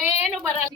ಏನು ಬರಲ್ಲ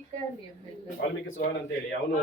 ವಾಲ್ಮೀಕಿ ಸುಹಾನ್ ಅಂತ ಹೇಳಿ ಅವನು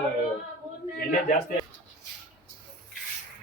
ಎಣ್ಣೆ ಜಾಸ್ತಿ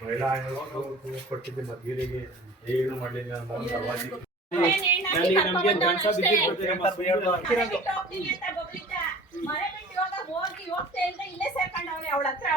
ಮಹಿಳಾ ಆಯೋಗ ಕೊಟ್ಟಿದ್ದೆ ಮದ್ಗಿರಿಗೆ ಏನು ಮಾಡಲಿಲ್ಲ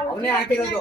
ಅವ್ನೇ ಹಾಕಿರೋದು.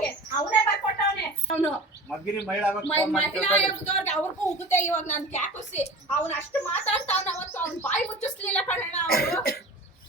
ಅವನೇ ಅವನು ಮಗ್ಗಿರಿ ಮಹಿಳಾ ಮಹಿಳಾ ಆಯೋಗದವ್ರಿಗೆ ಅವ್ರಿಗೂ ಉಗುತ್ತೆ ಇವಾಗ ನಾನು ಕ್ಯಾಕುಸಿ. ಅವನು ಅಷ್ಟು ಮಾತಾಡ್ತಾವ್ನ ಅವತ್ತು ಅವ್ನ ಬಾಯಿ ಮುಚ್ಚಿಸ್ಲಿಲ್ಲ ಕಣಣ್ಣ ಅವಳು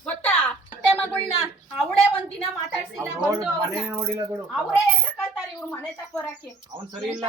ಗೊತ್ತಾ? ಅತ್ತೆ ಮಗಳನ್ನ ಅವಳೇ ಒಂದಿನ ಮಾತಾಡ್ಸಿಲ್ಲ ಅವ್ರು ಬಂದು ಅವರೇ ಎತ್ತಕಳ್ತಾರೆ ಇವ್ರು ಮನೆ ಅವ್ನ್ ಕೇಳಿಲ್ಲ.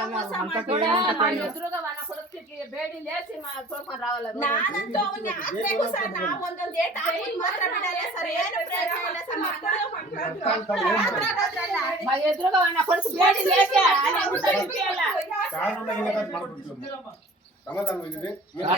ನಾನಂತೂ ಅವನ್ನ ಹಾಕ್ಬೇಕು ಸರ್. ನಾವ್ ಒಂದೊಂದ್ ಏಟ್ ಹಾಕಿದ್ ಮಾತ್ರ ಬಿಡಲ್ಲ ಸರ್. ಏನು ಪ್ರಯೋಜನ ಇಲ್ಲ ಸರ್. ಮಕ್ಕಳು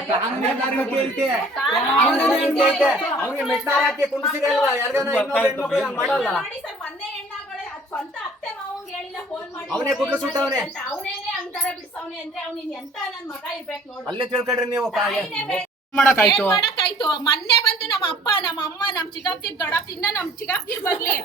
ಕಾನೂನುಗಾರಿಕೆ ಐತೆ. ಕಾನೂನುಗಾರಿಕೆ ಐತೆ. ಅವ್ನಿಗೆ ಮೆಟ್ಟಾರ ಹಾಕಿ ಕುಂಡ್ಸಿದೆ ಅಲ್ವಾ? ಯಾರ್ಗಾನ ಮಾಡಲ್ಲ. ಸ್ವಂತ ಅತ್ತೆ ಮಾವಂಗ್ ಹೇಳಿಲ್ಲ ಫೋನ್ ಮಾಡಿ. ಅವ್ನೇ ಕುಟ್ಲು ಸುಟ್ಟವ್ನೆ. ಅವನೇನೆ ಅಂತಾರ ಬಿಡ್ಸವನೆ ಅಂದ್ರೆ ಅವ್ನಿನ್ ಎಂತ ನನ್ ಮಗ ಇರ್ಬೇಕು ನೋಡಿ. ಅಲ್ಲೇ ತಿಳ್ಕೊಂಡ್ರಿ ನೀವು. ಮಾಡಕ್ಕಾಯ್ತು? ಮಾಡಕ್ಕಾಯ್ತು? ಮೊನ್ನೆ ಬಂದು ನಮ್ಮ ಅಪ್ಪ ನಮ್ಮ ಅಮ್ಮ ನಮ್ ಚಿಕ್ಕಪ್ತಿರ್ ದೊಡ್ಡಪ್ತಿನ್ನ ನಮ್ ಚಿಕ್ಕಪ್ತಿರ್ ಬರ್ಲಿ.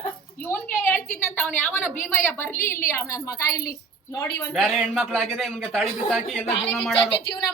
ಇವನ್ಗೆ ಹೇಳ್ತಿದ್ನಂತ ಅವ್ನ ಯಾವನ ಭೀಮಯ್ಯ ಬರ್ಲಿ ಇಲ್ಲಿ ಅವ್ನ ನನ್ ಮಗ ಇಲ್ಲಿ. ನೋಡಿ ಒಂದ್ ಬೇರೆ ಹೆಣ್ಮಕ್ಳು ಆಗಿದೆ ಇವ್ನಿಗೆ ತಾಳಿ ಬಿಸಾಕಿ ಎಲ್ಲ ಜೀವನ ಮಾಡೋದು. ಜೀವನ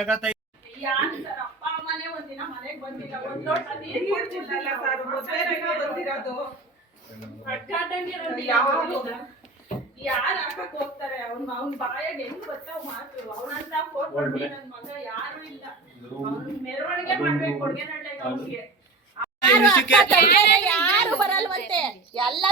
ಜಗತ್ತ ಯಾರು ಸರ್? ಅಪ್ಪ ಅಮ್ಮನೇ ಒಂದಿನ ಮನೆಗ್ ಬಂದಿಲ್ಲ. ಒಂದ್ ಲೋಟ ನೀರ್ ಕೊಡ್ತಿರ್ಲಿಲ್ಲ ಸರ್. ಬಂದಿರೋದು. ಅಡ್ಡಾಡಂಗಿರೋದು ಯಾವಾಗ ಯಾರು ಹಾಕಕ್ ಹೋಗ್ತಾರೆ? ಅವ್ನ ಅವ್ನ ಬಾಯಾಗ ಹೆಂಗ್ ಬರ್ತಾವ್ ಮಾತು ಅವನಂತ ಫೋನ್ ಮಾಡಿ ನನ್ ಮಗ ಯಾರು ಯಾರು ಬರಲ್ವಂತೆ? ಎಲ್ಲ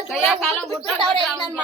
ನನ್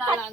ಕಟ್-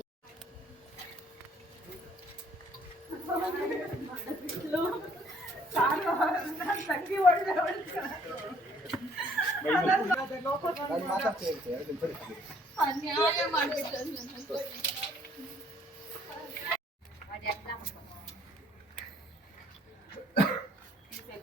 ಅನ್ಯಾಯ ಮಾಡ್ಬಿಟ್ಟು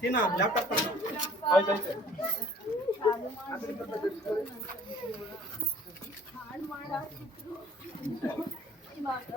ಸೀನಾ ಲ್ಯಾಪ್ಟಾಪ್ ಹಾಳ್ ಮಾಡಾಕ್ಬಿಟ್ರು. ಮಗ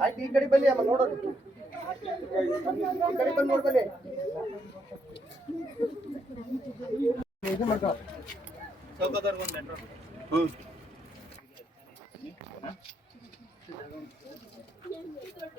ಆಯ್ತು ಈ ಕಡೆ ಬನ್ನಿ ಅಮ್ಮ ನೋಡೋಣ ಈ ಕಡೆ ಬಂದು ನೋಡ್ ಬನ್ನಿ ಇದು ಮಾಡ್ಕೋ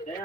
ಜಯ